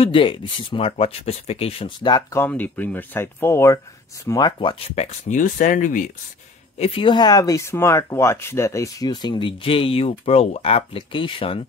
Good day, this is smartwatchspecifications.com, the premier site for smartwatch specs, news, and reviews. If you have a smartwatch that is using the JYouPro application,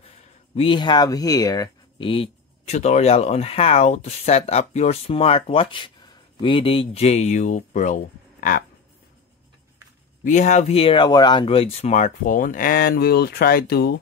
we have here a tutorial on how to set up your smartwatch with the JU Pro app. We have here our Android smartphone and we will try to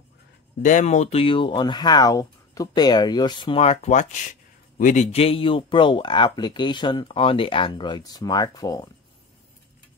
demo to you on how to pair your smartwatch with the JYouPro application on the Android smartphone.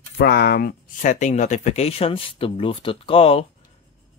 From setting notifications to Bluetooth call,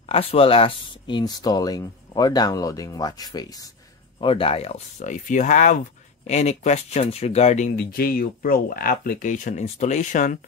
as well as installing or downloading watch face or dials. So if you have any questions regarding the JYouPro application installation,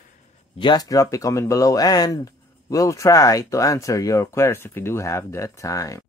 just drop a comment below and we'll try to answer your queries if you do have that time.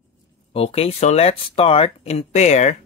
Okay, so let's start and pair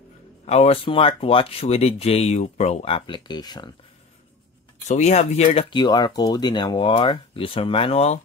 our smartwatch with the JYouPro application. So we have here the QR code in our user manual.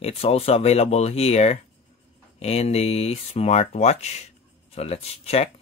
It's also available here in the smartwatch. So let's check.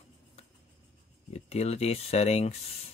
Utility settings.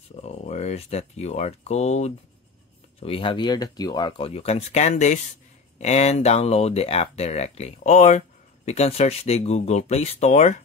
So where's that QR code? So we have here the QR code. You can scan this and download the app directly. Or we can search the Google Play Store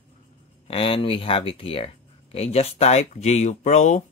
and we have it here. Okay, just type JYouPro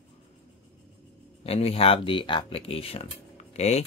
and we have the application. Okay,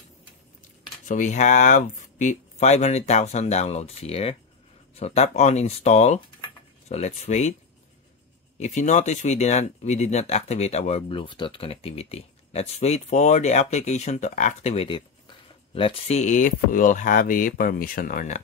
so we have 500,000 downloads here. So tap on install. So let's wait. If you notice, we did not we did not activate our Bluetooth connectivity. Let's wait for the application to activate it. Let's see if we will have a permission or not.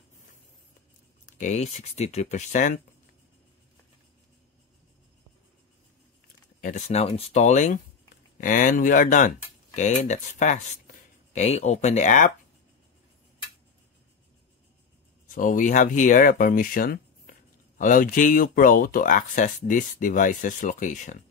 Okay, 63%. It is now installing and we are done. Okay, that's fast. Okay, open the app. So we have here a permission. Allow JYouPro to access this device's location.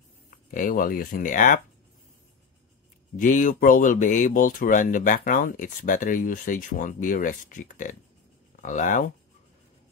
Okay, while using the app. JYouPro will be able to run in the background. Its battery usage won't be restricted. Allow.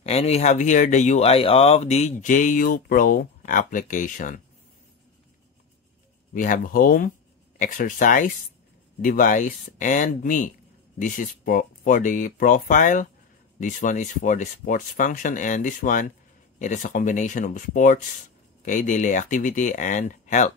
And we have here the UI of the JYouPro application. We have home, exercise, device, and me. This is for the profile. This one is for the sports function. And this one, it is a combination of sports, okay, daily activity, and health.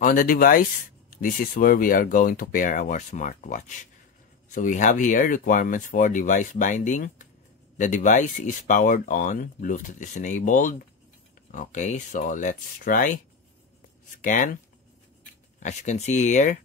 On the device, this is where we are going to pair our smartwatch. So we have here requirements for device binding. The device is powered on, Bluetooth is enabled. Okay, so let's try. Scan. As you can see here,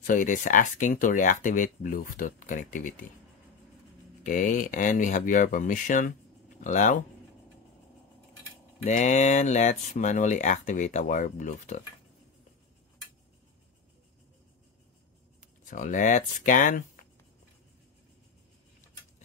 so it is asking to reactivate Bluetooth connectivity. Okay, and we have your permission. Allow. Then let's manually activate our Bluetooth. So let's scan.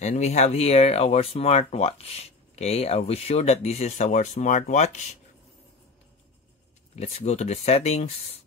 And we have here our smartwatch. Okay, are we sure that this is our smartwatch? Let's go to the settings,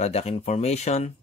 product information,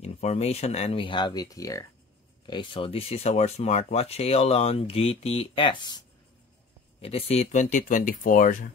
information, and we have it here. Okay, so this is our smartwatch Aeolon GTS. It is a 2024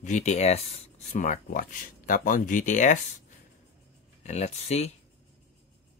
GTS smartwatch. Tap on GTS and let's see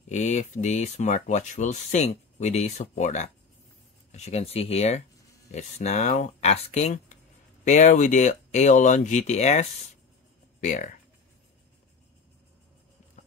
if the smartwatch will sync with the support app. As you can see here it's now asking pair with the Aeolon GTS pair.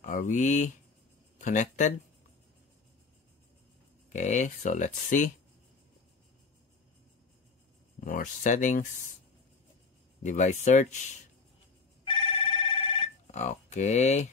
Are we connected? Okay so let's see. More settings. Device search. Okay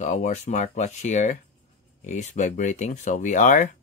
so our smartwatch here is vibrating. So we are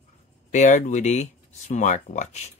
paired with the smartwatch.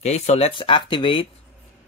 Okay, so let's activate.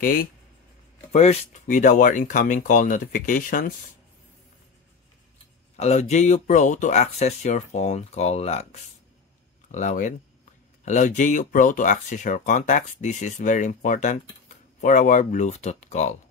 Okay, first with our incoming call notifications. Allow JYouPro to access your phone call logs. Allow it. Allow JYouPro to access your contacts. This is very important for our Bluetooth call.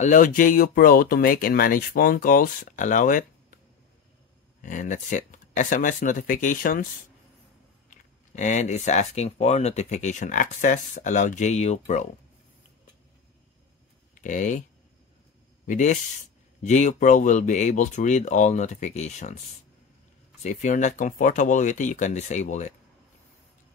Allow JYouPro to make and manage phone calls. Allow it. And that's it. SMS notifications. and it's asking for notification access allow JYouPro okay with this JYouPro will be able to read all notifications so if you're not comfortable with it you can disable it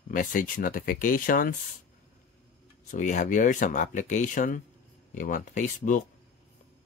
message notifications so we have here some application we want Facebook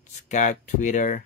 Skype Twitter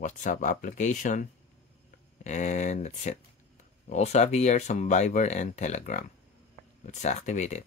WhatsApp application and that's it. We also have here some Viber and Telegram. Let's activate it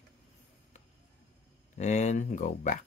and go back.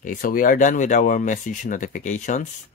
Okay so we are done with our message notifications.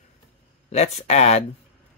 Let's add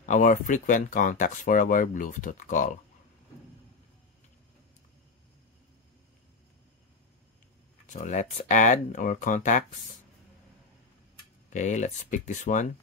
our frequent contacts for our Bluetooth call. So let's add our contacts okay let's pick this one.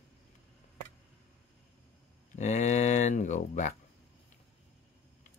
And go back.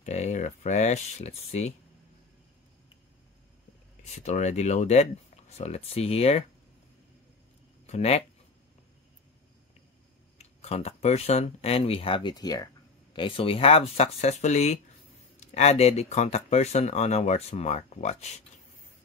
Okay refresh. Let's see. Is it already loaded? So let's see here. Connect. Contact person and we have it here. Okay so we have successfully added a contact person on our smartwatch.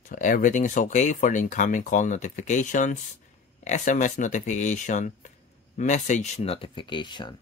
So everything is okay for the incoming call notifications SMS notification message notification.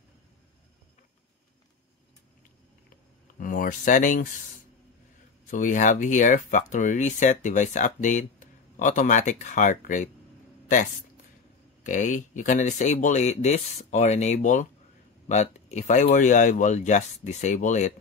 More settings. So we have here factory reset device update automatic heart rate test. Okay you can disable it, this or enable but if I were you I will just disable it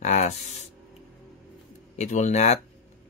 as it will not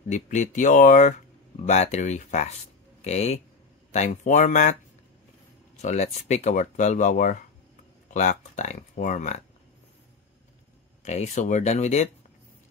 deplete your battery fast. Okay time format. So let's pick our 12 hour clock time format. Okay so we're done with it.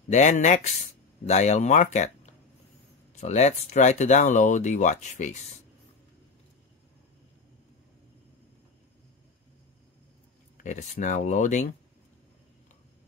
Then next dial market. So let's try to download the watch face. It is now loading.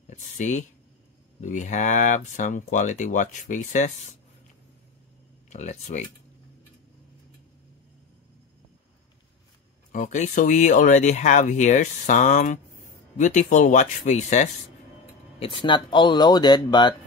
Let's see. Do we have some quality watch faces? So let's wait okay so we already have here some beautiful watch faces. It's not all loaded but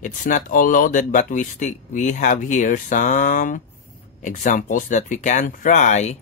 it's not all loaded but we still we have here some examples that we can try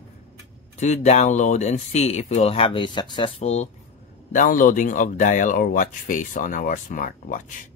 to download and see if we will have a successful downloading of dial or watch face on our smartwatch.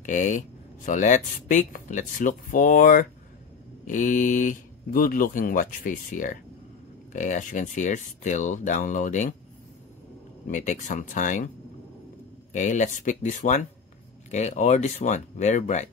Okay so let's pick let's look for a good looking watch face here okay as you can see here still downloading. It may take some time. Okay let's pick this one. Okay or this one. Very bright.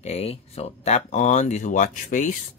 Okay so tap on this watch face.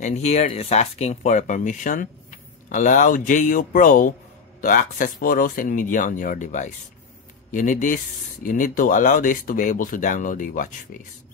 And here it's asking for a permission. Allow JYouPro to access photos and media on your device. You need this you need to allow this to be able to download the watch face.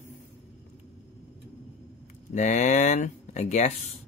Then I guess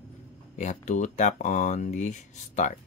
we have to tap on the start.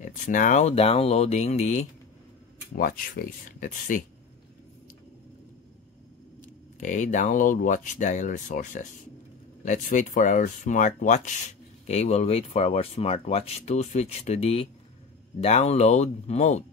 It's now downloading the watch face. Let's see. Okay download watch dial resources. Let's wait for our smartwatch. Okay we'll wait for our smartwatch to switch to the download mode.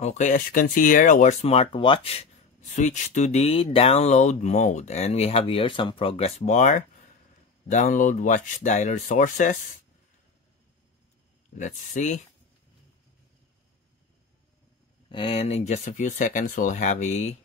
Okay as you can see here our smartwatch switch to the download mode. And we have here some progress bar. Download watch dialer sources. Let's see. And in just a few seconds we'll have a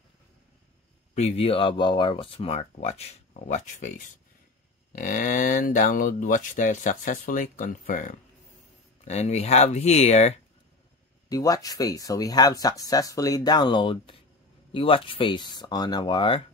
preview of our smartwatch watch watch face. And download watch dial successfully confirm. And we have here the watch face. So we have successfully download the watch face on our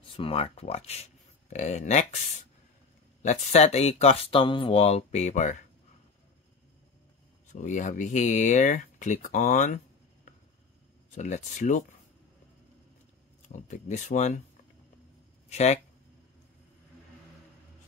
smartwatch. Okay next let's set a custom wallpaper. So we have here click on. So let's look. I'll pick this one. Check.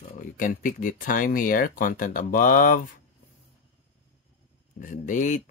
So you can pick the time here content above. The date.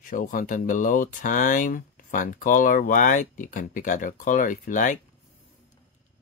Show content below time font color white. You can pick other color if you like.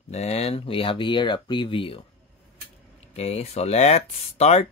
Then we have here a preview. Okay so let's start.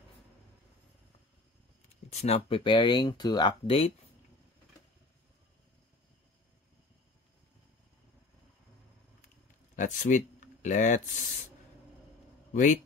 It's now preparing to update. Let's wait. Let's wait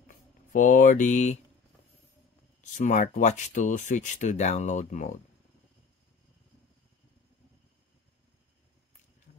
for the smartwatch to switch to download mode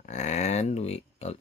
and we uh,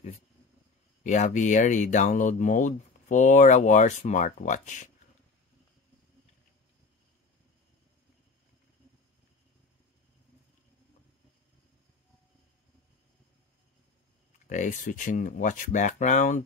we have here the download mode for our smartwatch. Okay switching watch background.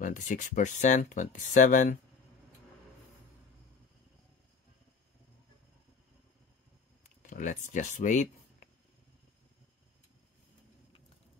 26% 27 so let's just wait.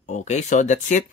Okay so that's it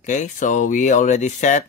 okay so we already set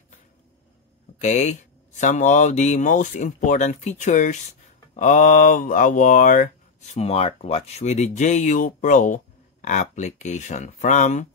okay some of the most important features of our smartwatch with the JYouPro application from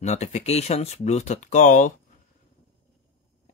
notifications, Bluetooth call,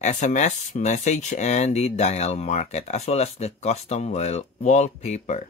SMS, message, and the dial market, as well as the custom wall wallpaper.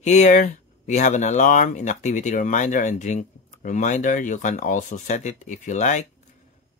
Here, we have an alarm, inactivity reminder, and drink reminder. You can also set it if you like.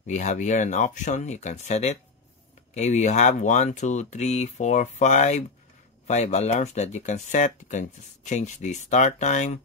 We have here an option. You can set it. Okay, we have one, two, three, four, five, five alarms that you can set. You can change the start time.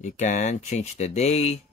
You can change the day,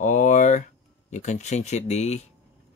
or you can change it the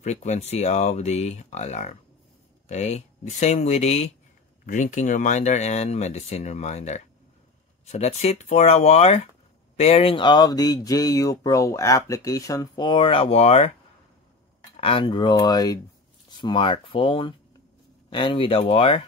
frequency of the alarm okay the same with the drinking reminder and medicine reminder so that's it for our pairing of the JYouPro application for our Android smartphone and with our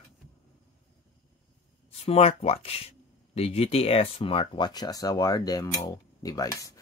smartwatch the GTS smartwatch as our demo device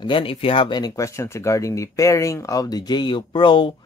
Again, if you have any questions regarding the pairing of the JU Pro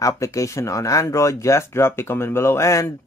application on Android, just drop a comment below and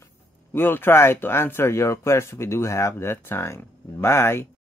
we'll try to answer your questions if we do have that time. Bye!